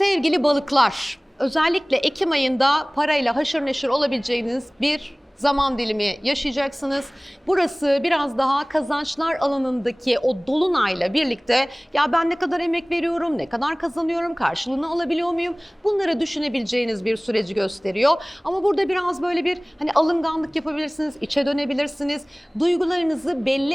Sevgili balıklar, özellikle Ekim ayında parayla haşır neşir olabileceğiniz bir zaman dilimi yaşayacaksınız. Burası biraz daha kazançlar alanındaki o dolunayla birlikte ya ben ne kadar emek veriyorum, ne kadar kazanıyorum, karşılığını alabiliyor muyum? Bunları düşünebileceğiniz bir süreci gösteriyor. Ama burada biraz böyle bir hani alınganlık yapabilirsiniz, içe dönebilirsiniz. Duygularınızı belli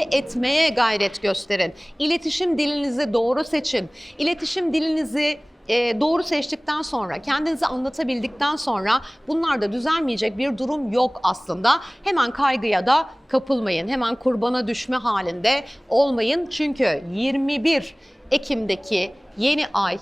etmeye gayret gösterin. İletişim dilinizi doğru seçin. İletişim dilinizi e, doğru seçtikten sonra, kendinizi anlatabildikten sonra bunlarda düzelmeyecek bir durum yok aslında. Hemen kaygıya da kapılmayın. Hemen kurbana düşme halinde olmayın. Çünkü 21 Ekim'deki yeni ay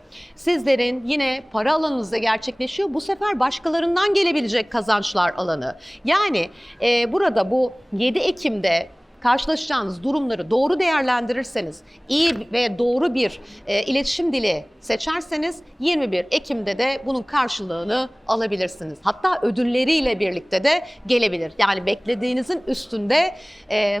Sizlerin yine para alanınızda gerçekleşiyor. Bu sefer başkalarından gelebilecek kazançlar alanı. Yani e, burada bu 7 Ekim'de karşılaşacağınız durumları doğru değerlendirirseniz, iyi ve doğru bir e, iletişim dili seçerseniz 21 Ekim'de de bunun karşılığını alabilirsiniz. Hatta ödülleriyle birlikte de gelebilir. Yani beklediğinizin üstünde e,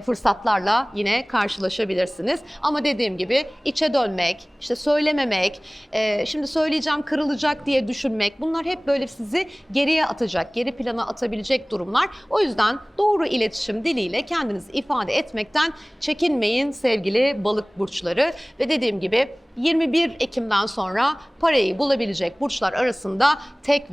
fırsatlarla yine karşılaşabilirsiniz. Ama dediğim gibi içe dönmek, işte söylememek, e, şimdi söyleyeceğim kırılacak diye düşünmek bunlar hep böyle sizi geriye atacak, geri plana atabilecek durumlar. O yüzden doğru iletişim diliyle kendinizi ifade etmekten çekinmeyin sevgili balık burçları ve dediğim gibi 21 Ekim'den sonra parayı bulabilecek burçlar arasında tek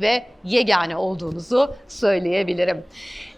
ve yegane olduğunuzu söyleyebilirim.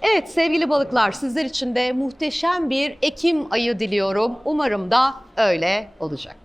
Evet sevgili balıklar sizler için de muhteşem bir Ekim ayı diliyorum. Umarım da öyle olacak.